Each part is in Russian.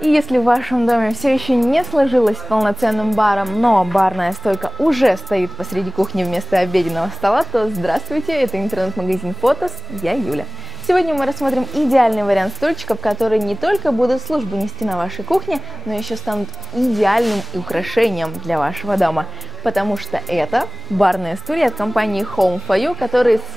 И если в вашем доме все еще не сложилось полноценным баром, но барная стойка уже стоит посреди кухни вместо обеденного стола, то здравствуйте, это интернет-магазин Фотос, я Юля. Сегодня мы рассмотрим идеальный вариант стульчиков, которые не только будут службу нести на вашей кухне, но еще станут идеальным украшением для вашего дома. Потому что это барные стулья от компании Home for You, которые с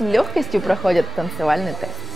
легкостью проходят танцевальный тест.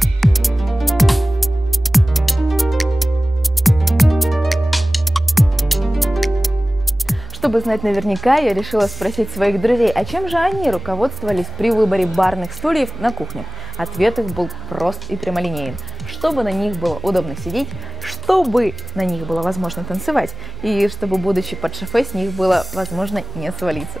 Чтобы знать наверняка, я решила спросить своих друзей, а чем же они руководствовались при выборе барных стульев на кухню. Ответ их был прост и прямолинеен. Чтобы на них было удобно сидеть, чтобы на них было возможно танцевать, и чтобы, будучи под шофе, с них было возможно не свалиться.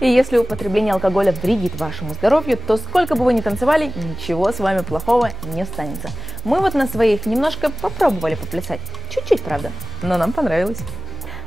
И если употребление алкоголя вредит вашему здоровью, то сколько бы вы ни танцевали, ничего с вами плохого не станется. Мы вот на своих немножко попробовали поплясать. Чуть-чуть, правда, но нам понравилось.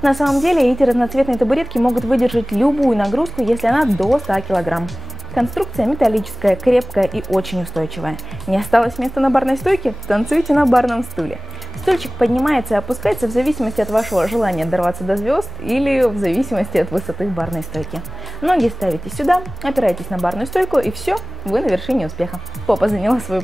На самом деле эти разноцветные табуретки могут выдержать любую нагрузку, если она до 100 кг. Конструкция металлическая, крепкая и очень устойчивая. Не осталось места на барной стойке? Танцуйте на барном стуле. Стульчик поднимается и опускается в зависимости от вашего желания дорваться до звезд или в зависимости от высоты барной стойки. Ноги ставите сюда, опираетесь на барную стойку и все, вы на вершине успеха. Попа заняла свое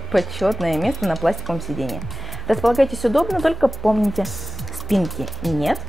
почетное место на пластиковом сиденье. Располагайтесь удобно, только помните, спинки нет,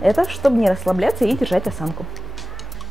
это чтобы не расслабляться и держать осанку.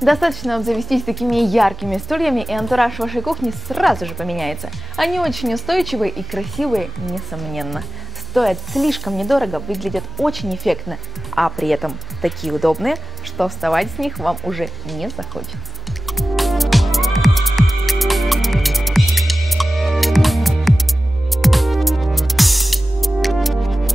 Достаточно обзавестись такими яркими стульями, и антураж вашей кухни сразу же поменяется. Они очень устойчивые и красивые, несомненно. Стоят слишком недорого, выглядят очень эффектно, а при этом такие удобные, что вставать с них вам уже не захочется.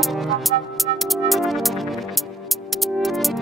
Thank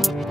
you.